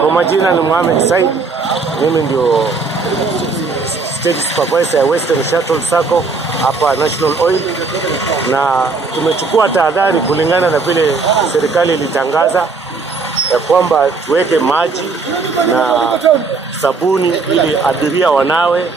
Kwa majina ni Mohamed Said, mimi ndio stage supervisor ya Western Shuttle Sacco hapa National Oil, na tumechukua tahadhari kulingana na vile serikali ilitangaza ya kwamba tuweke maji na sabuni ili abiria wanawe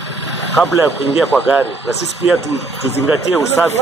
kabla ya kuingia kwa gari, na sisi pia tu, tuzingatie usafi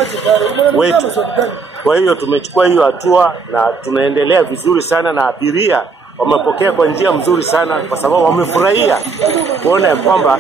wetu. Kwa hiyo tumechukua hiyo hatua na tunaendelea vizuri sana, na abiria wamepokea kwa njia mzuri sana, kwa sababu wamefurahia kuona ya kwamba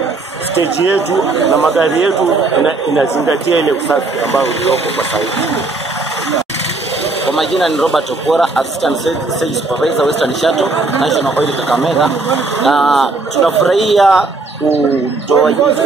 steji yetu na magari yetu ina, inazingatia ile usafi ambayo ulioko kwa sahihi. Kwa majina ni Robert Okora, Assistant Stage Supervisor Western Shuttle, National Oil Kakamega, na tunafurahia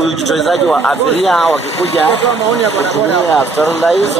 ujitoezaji wa abiria wakikuja kutumia Starlines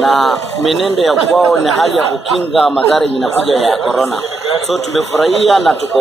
na menendo ya kwao ni hali ya kukinga madhara inakuja ya corona so tumefurahia na tuko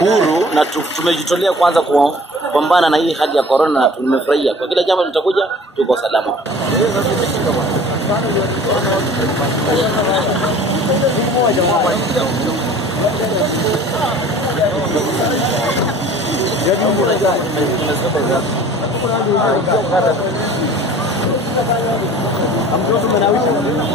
huru na tumejitolea kwanza kupambana na hii hali ya korona na tumefurahia. Kwa kila jambo litakuja tuko salama.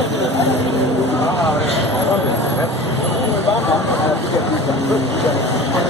I'm Gracias.